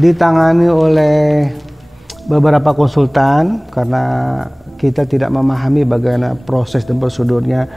ditangani oleh beberapa konsultan karena kita tidak memahami bagaimana proses dan prosedurnya.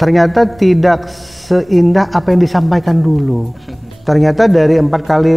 Ternyata tidak seindah apa yang disampaikan dulu. Ternyata dari empat kali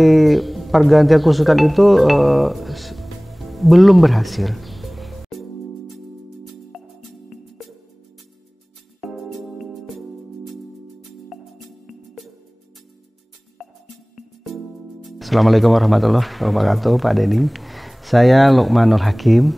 pergantian konsultan itu uh, belum berhasil Assalamualaikum warahmatullahi wabarakatuh Pak Denny. Saya Lukmanul Hakim.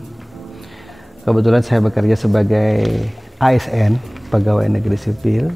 Kebetulan saya bekerja sebagai ASN Pegawai Negeri Sipil.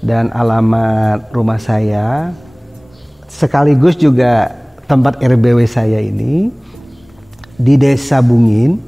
Dan alamat rumah saya Sekaligus juga tempat RBW saya ini Di Desa Bungin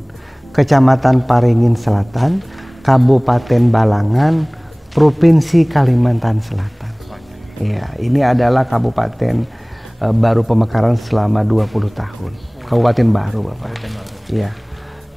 Kecamatan Paringin Selatan Kabupaten Balangan Provinsi Kalimantan Selatan. Ya, ini adalah kabupaten uh, baru pemekaran selama 20 tahun. Kabupaten baru, Bapak. Iya.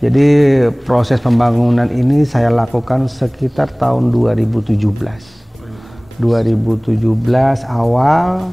Jadi proses pembangunan ini saya lakukan sekitar tahun 2017. 2017 awal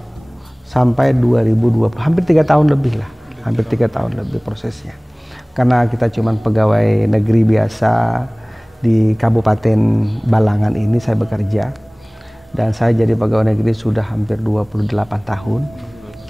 sampai 2020, hampir tiga tahun lebih lah, hampir tiga tahun lebih prosesnya. Karena kita cuma pegawai negeri biasa di Kabupaten Balangan ini saya bekerja dan saya jadi pegawai negeri sudah hampir 28 tahun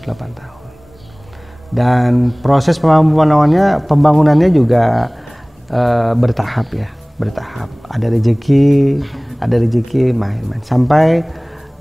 8 tahun. Dan proses pembangunannya pembangunannya juga uh, bertahap ya, bertahap. Ada rezeki, ada rezeki main-main sampai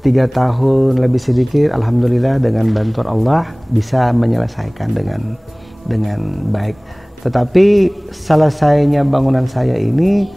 tiga tahun lebih sedikit, alhamdulillah dengan bantuan Allah bisa menyelesaikan dengan dengan baik. Tetapi selesainya bangunan saya ini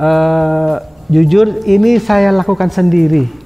uh, jujur ini saya lakukan sendiri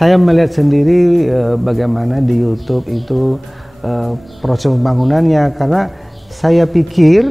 saya melihat sendiri uh, bagaimana di YouTube itu uh, proses pembangunannya karena saya pikir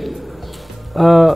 uh,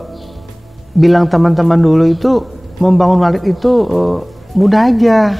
bilang teman-teman dulu itu membangun walid itu mudah aja.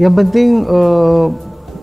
Yang penting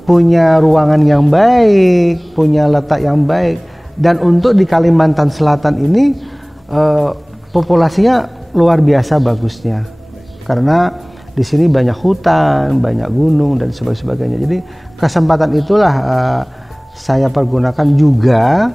punya ruangan yang baik, punya letak yang baik. Dan untuk di Kalimantan Selatan ini populasinya luar biasa bagusnya. Karena di sini banyak hutan, banyak gunung dan sebagainya. Jadi kesempatan itulah uh, saya pergunakan juga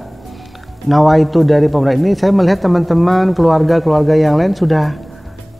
nawa itu dari pemerintah ini saya melihat teman-teman keluarga-keluarga yang lain sudah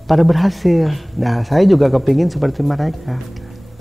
pada berhasil. Nah, saya juga kepingin seperti mereka.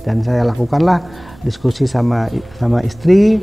Dan saya lakukanlah diskusi sama sama istri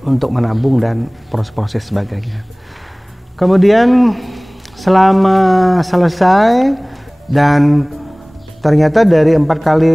untuk menabung dan proses-proses sebagainya. Kemudian selama selesai dan ternyata dari empat kali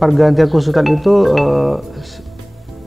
pergantian konsultan itu uh,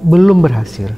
belum berhasil.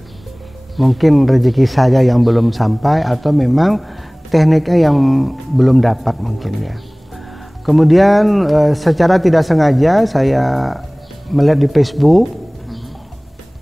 Mungkin rezeki saya yang belum sampai atau memang tekniknya yang belum dapat mungkin ya. Kemudian uh, secara tidak sengaja saya melihat di Facebook,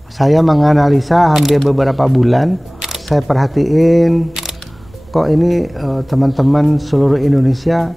saya menganalisa hampir beberapa bulan, saya perhatiin kok ini uh, teman-teman seluruh Indonesia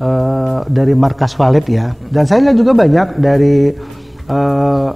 uh, dari markas Walid ya. Dan saya lihat juga banyak dari uh,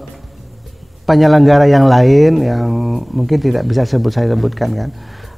penyelenggara yang lain yang mungkin tidak bisa sebut saya sebutkan kan.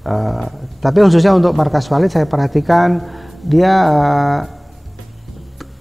Uh, tapi khususnya untuk markas Walid saya perhatikan dia uh,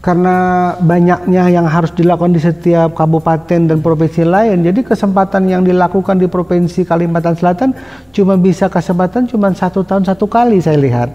karena banyaknya yang harus dilakukan di setiap kabupaten dan provinsi lain, jadi kesempatan yang dilakukan di provinsi Kalimantan Selatan cuma bisa kesempatan cuma satu tahun satu kali saya lihat.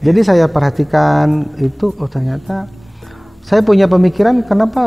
Jadi saya perhatikan itu, oh ternyata saya punya pemikiran kenapa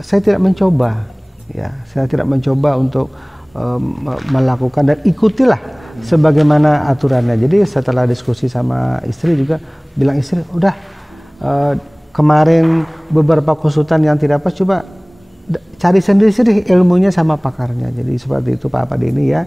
saya tidak mencoba, ya saya tidak mencoba untuk um, melakukan dan ikutilah sebagaimana aturannya. Jadi setelah diskusi sama istri juga bilang istri, udah uh, kemarin beberapa konsultan yang tidak pas coba cari sendiri-sendiri ilmunya sama pakarnya. Jadi seperti itu Pak Padi ini ya.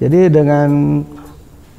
Jadi dengan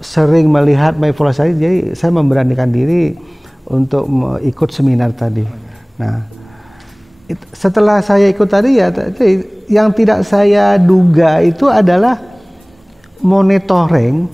sering melihat manipulasi jadi saya memberanikan diri untuk ikut seminar tadi. Nah, setelah saya ikut tadi ya yang tidak saya duga itu adalah monitoring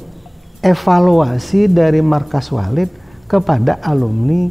evaluasi dari markas Walid kepada alumni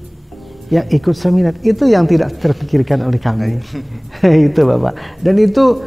yang ikut seminar. Itu yang tidak terpikirkan oleh kami. Itu bapak. Dan itu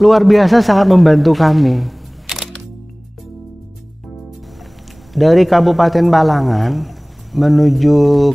luar biasa sangat membantu kami Dari Kabupaten Balangan menuju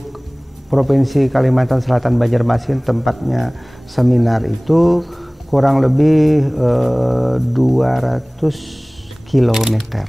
Provinsi Kalimantan Selatan Banjarmasin tempatnya seminar itu kurang lebih eh, 200 kilometer.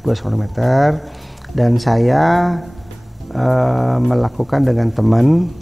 200 kilometer. Dan saya eh, melakukan dengan teman.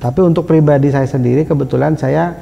Tapi untuk pribadi saya sendiri kebetulan saya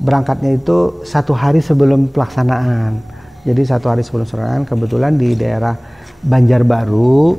berangkatnya itu satu hari sebelum pelaksanaan jadi satu hari sebelum pelaksanaan kebetulan di daerah Banjarbaru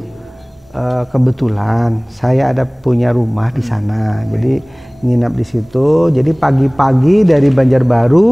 eh, kebetulan saya ada punya rumah di sana jadi nginap di situ. Jadi pagi-pagi dari Banjarbaru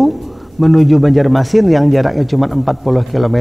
menuju Banjarmasin yang jaraknya cuma 40 km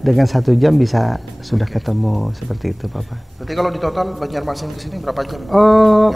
dengan satu jam bisa sudah ketemu seperti itu, Bapak. Berarti kalau di total Banjarmasin ke sini berapa jam? Oh,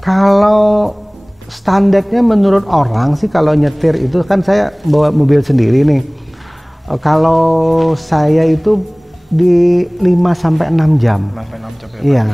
kalau standarnya menurut orang sih kalau nyetir itu kan saya bawa mobil sendiri nih. Uh, kalau saya itu di 5 sampai 6 jam. 5 sampai 6 jam ya. Iya.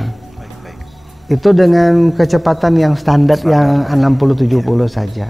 Itu dengan kecepatan yang standar, standar. yang 60-70 saja.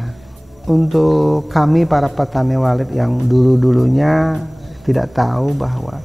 Untuk kami para petani walid yang dulu-dulunya tidak tahu bahwa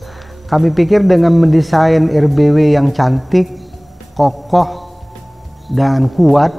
kami pikir dengan mendesain RBW yang cantik, kokoh, dan kuat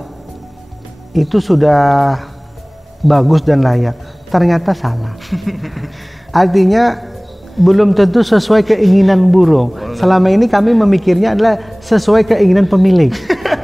itu sudah bagus dan layak. Ternyata salah. Artinya belum tentu sesuai keinginan burung. Selama ini kami memikirnya adalah sesuai keinginan pemilik.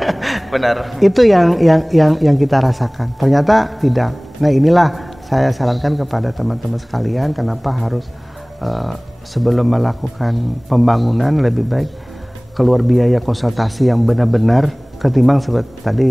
Benar. Itu yang yang yang yang kita rasakan. Ternyata tidak. Nah, inilah saya sarankan kepada teman-teman sekalian kenapa harus uh, sebelum melakukan pembangunan lebih baik keluar biaya konsultasi yang benar-benar ketimbang seperti tadi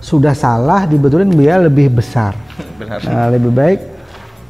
sudah salah dibetulin biaya lebih besar. Benar. Nah, lebih baik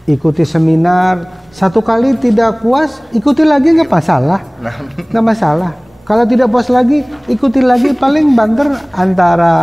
ikuti seminar. Satu kali tidak puas ikuti lagi nggak masalah. Nah. nggak masalah. Kalau tidak puas lagi ikuti lagi. Paling banter antara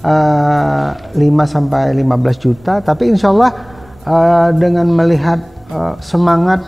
uh, eh, 5 sampai 15 juta. Tapi insya Allah uh, dengan melihat uh, semangat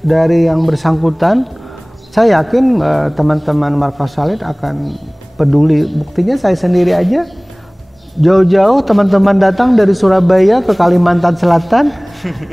dari yang bersangkutan saya yakin teman-teman Markas Salid akan peduli. Buktinya saya sendiri aja. Jauh-jauh teman-teman datang dari Surabaya ke Kalimantan Selatan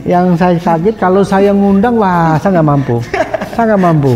yang saya kaget kalau saya ngundang wah saya nggak mampu. Saya nggak mampu.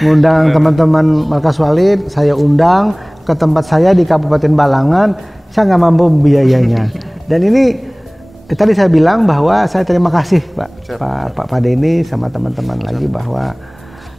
Ngundang teman-teman Markas Walid saya undang ke tempat saya di Kabupaten Balangan saya nggak mampu biayanya. Dan ini eh, tadi saya bilang bahwa saya terima kasih Pak Pak Pak Pak Denny sama teman-teman lagi bahwa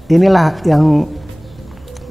inilah yang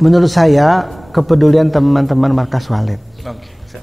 menurut saya kepedulian teman-teman Markas Walid.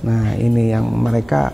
Nah, ini yang mereka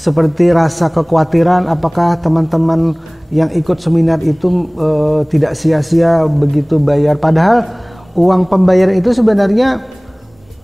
seperti rasa kekhawatiran apakah teman-teman yang ikut seminar itu e, tidak sia-sia begitu bayar padahal uang pembayaran itu sebenarnya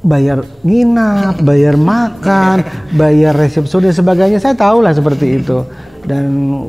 bayar nginap, bayar makan, bayar resepsi dan sebagainya. Saya tahu lah seperti itu. Dan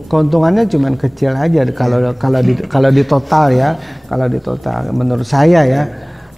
keuntungannya cuma kecil aja kalau kalau di kalau di total ya, kalau di total menurut saya ya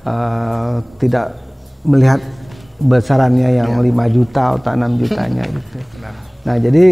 uh, tidak melihat besarannya yang ya. 5 juta atau 6 jutanya gitu. Nah, jadi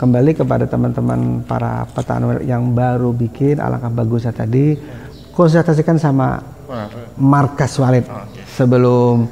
kembali kepada teman-teman para petani yang baru bikin alangkah bagusnya tadi konsultasikan sama markas Walid sebelum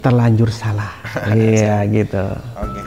terlanjur salah. Iya gitu. Oke.